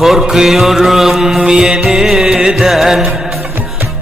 Korkuyorum yeniden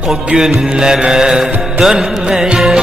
o günlere dönmeye.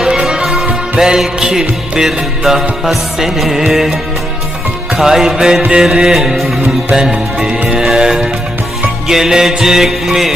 Belki bir daha seni kaybederim ben diye. Gelecek mi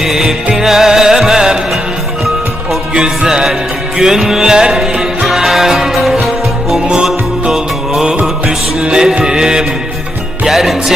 bilemem o güzel günler yine. Umut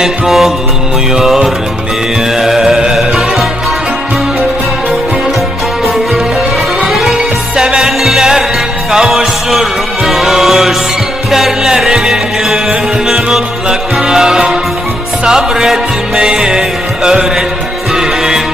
gerçek olmuyor niye? Sevenler kavuşurmuş derler bir gün mutlaka. Sabretmeyi öğrettin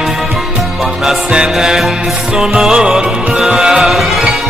bana seven sonunda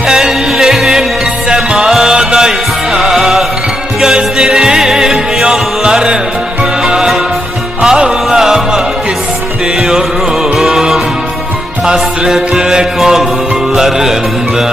Ellerim semadaysa hasretle kollarında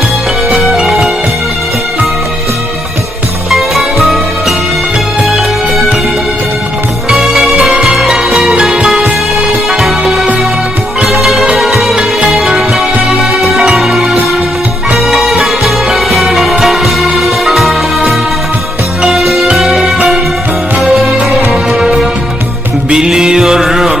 Biliyorum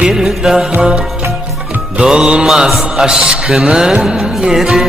bir daha dolmaz aşkının yeri.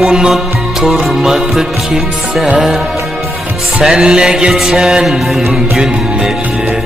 Unutturmadı kimse senle geçen günleri.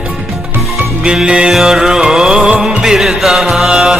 Biliyorum bir daha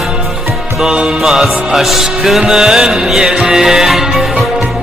dolmaz aşkının yeri.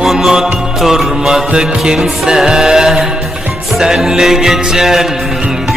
Unutturmadı kimse senle geçen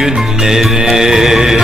günleri.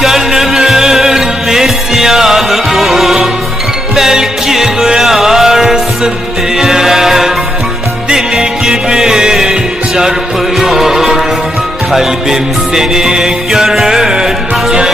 Gönlümün isyanı bu Belki duyarsın diye. Deli gibi çarpıyor Kalbim seni görünce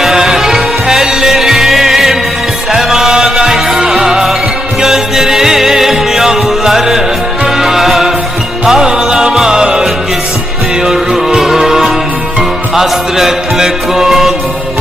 Hasretle kollarında